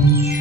Mm-hmm.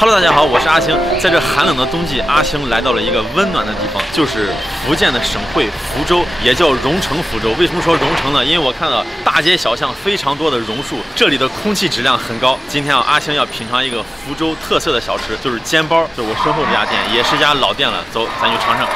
Hello，大家好，我是阿星。在这寒冷的冬季，阿星来到了一个温暖的地方，就是福建的省会福州，也叫榕城福州。为什么说榕城呢？因为我看到大街小巷非常多的榕树，这里的空气质量很高。今天啊，阿星要品尝一个福州特色的小吃，就是煎包，就我身后这家店，也是家老店了。走，咱去尝尝。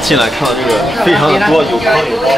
进来看到这个非常的多，有汤有包，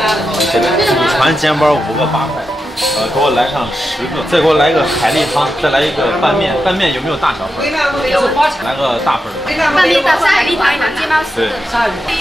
祖传煎包五个八块。呃，给我来上十个，再给我来一个海蛎汤，再来一个拌面。拌面有没有大小份？有。来个大份的。拌面大份，海蛎汤一碗，煎包十个。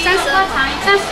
三十二汤，三十。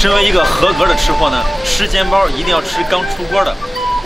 身为一个合格的吃货呢，吃煎包一定要吃刚出锅的。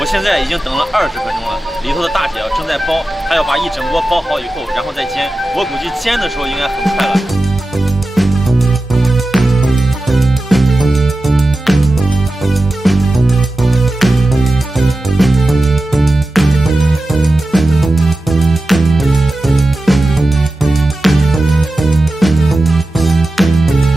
我现在已经等了二十分钟了，里头的大姐啊正在包，她要把一整锅包好以后，然后再煎。我估计煎的时候应该很快了。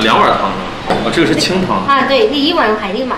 两碗汤是吧？哦，这个是清汤啊，对，一碗海蛎嘛。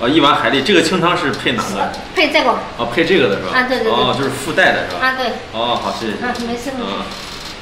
哦，一碗海蛎，这个清汤是配哪个？配这个。哦，配这个的是吧？啊，对对对。哦，就是附带的是吧？啊，对。哦，好，谢谢。啊，没事。嗯。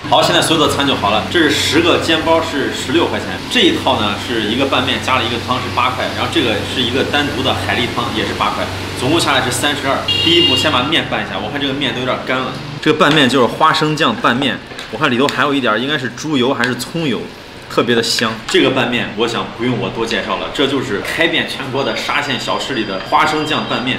好，现在所有的餐就好了。这是十个煎包，是十六块钱。这一套呢是一个拌面加了一个汤是八块，然后这个是一个单独的海蛎汤也是八块，总共下来是三十二。第一步先把面拌一下，我看这个面都有点干了。这个拌面就是花生酱拌面，我看里头还有一点应该是猪油还是葱油。特别的香，这个拌面我想不用我多介绍了，这就是开遍全国的沙县小吃里的花生酱拌面。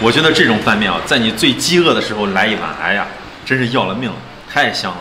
我觉得这种拌面啊，在你最饥饿的时候来一碗，哎呀，真是要了命了，太香了。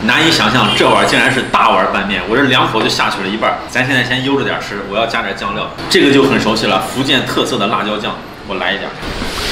难以想象这碗竟然是大碗拌面，我这两口就下去了一半。咱现在先悠着点吃，我要加点酱料，这个就很熟悉了，福建特色的辣椒酱，我来一点。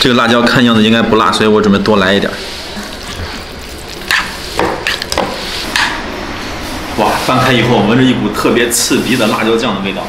这个辣椒看样子应该不辣，所以我准备多来一点。哇，翻开以后闻着一股特别刺鼻的辣椒酱的味道。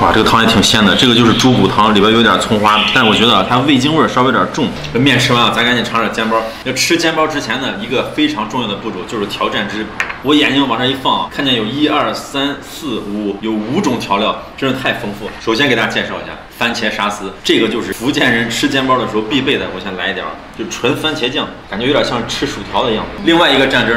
哇，这个汤也挺鲜的，这个就是猪骨汤，里边有点葱花，但我觉得它味精味稍微有点重。这面吃完了，咱赶紧尝尝煎包。要吃煎包之前呢，一个非常重要的步骤就是调蘸汁。我眼睛往上一放，看见有一二三四五，有五种调料，真是太丰富了。首先给大家介绍一下番茄沙司，这个就是福建人吃煎包的时候必备的。我先来一点，就纯番茄酱，感觉有点像吃薯条的样子。另外一个蘸汁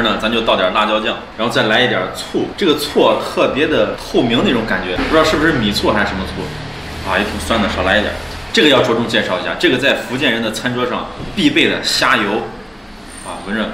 呢，咱就倒点辣椒酱，然后再来一点醋。这个醋特别的透明那种感觉，不知道是不是米醋还是什么醋啊？也挺酸的，少来一点。这个要着重介绍一下，这个在福建人的餐桌上必备的虾油啊，闻着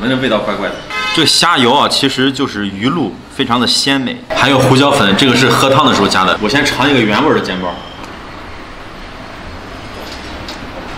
闻着味道怪怪的。这个虾油啊，其实就是鱼露，非常的鲜美。还有胡椒粉，这个是喝汤的时候加的。我先尝一个原味的煎包，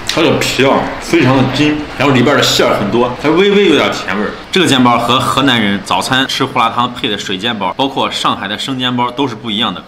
它的皮啊非常的筋，然后里边的馅儿很多，还微微有点甜味儿。这个煎包和河南人早餐吃胡辣汤配的水煎包，包括上海的生煎包都是不一样的。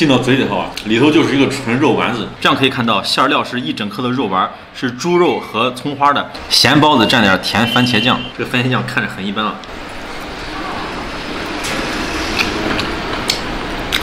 进到嘴里头啊，里头就是一个纯肉丸子。这样可以看到馅料是一整颗的肉丸，是猪肉和葱花的。咸包子蘸点甜番茄酱，这个番茄酱看着很一般啊。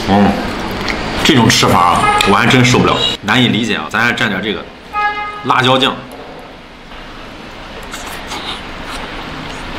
嗯，这种吃法啊，我还真受不了，难以理解啊。咱还蘸点这个辣椒酱。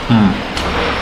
嗯，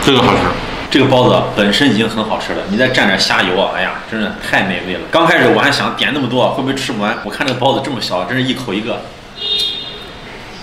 这个好吃。这个包子本身已经很好吃了，你再蘸点虾油啊，哎呀，真是太美味了。刚开始我还想点那么多会不会吃不完，我看这个包子这么小，真是一口一个。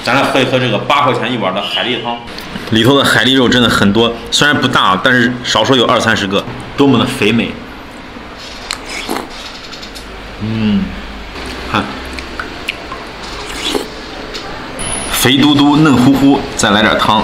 咱来喝一喝这个八块钱一碗的海蛎汤，里头的海蛎肉真的很多，虽然不大，但是少说有二三十个，多么的肥美。嗯，看，肥嘟嘟、嫩乎乎，再来点汤。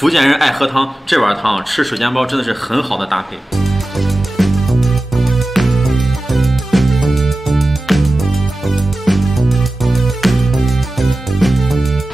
福建人爱喝汤，这碗汤吃水煎包真的是很好的搭配。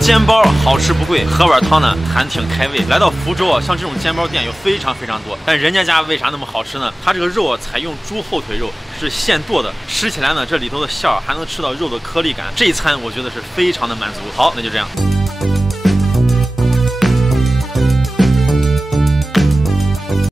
煎包好吃不贵，喝碗汤呢还挺开胃。来到福州啊，像这种煎包店有非常非常多，但人家家为啥那么好吃呢？它这个肉啊采用猪后腿肉，是现剁的，吃起来呢这里头的馅儿还能吃到肉的颗粒感，这一餐我觉得是非常的满足。好，那就这样。